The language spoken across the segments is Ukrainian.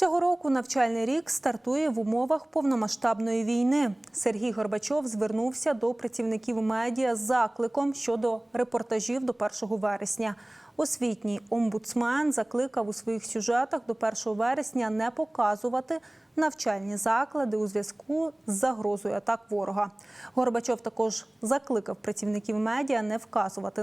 Цього року навчальний рік стартує в умовах повномасштабної війни. Сергій Горбачов звернувся до працівників медіа з закликом щодо репортажів до 1 вересня. Освітній омбудсмен закликав у своїх сюжетах до 1 вересня не показувати навчальні заклади у зв'язку з загрозою атак ворога. Горбачов також закликав працівників медіа не вказувати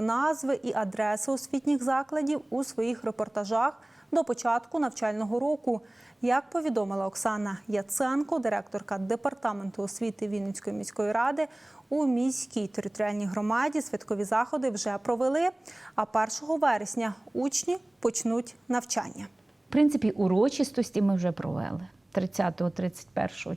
назви і адреси освітніх закладів у своїх репортажах до початку навчального року. Як повідомила Оксана Яценко, директорка департаменту освіти Вінницької міської ради, у міській територіальній громаді святкові заходи вже провели. А 1 вересня учні почнуть навчання. В принципі, урочистості ми вже провели 30-31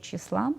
числа.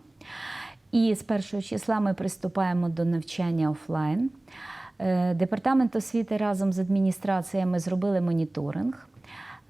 І з 1 числа ми приступаємо до навчання офлайн. Е, Департамент освіти разом з адміністраціями зробили моніторинг.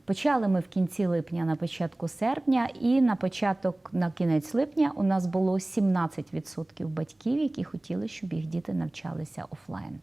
Почали ми в кінці липня, на початку серпня, і на початок, на кінець липня, у нас було 17% батьків, які хотіли, щоб їх діти навчалися офлайн.